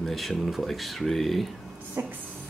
measurement for X-ray. Six.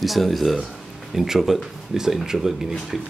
This one is a introvert. This is an introvert guinea pig.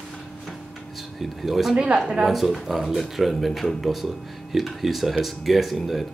He, he always Only lateral. wants to uh, lateral and ventral dorsal. He he's, uh, has gas in that.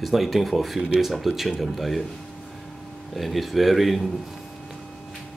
He's not eating for a few days after change of diet, and he's very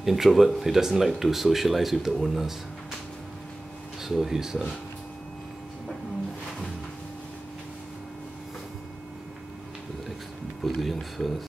introvert. He doesn't like to socialize with the owners. So he's uh, position first.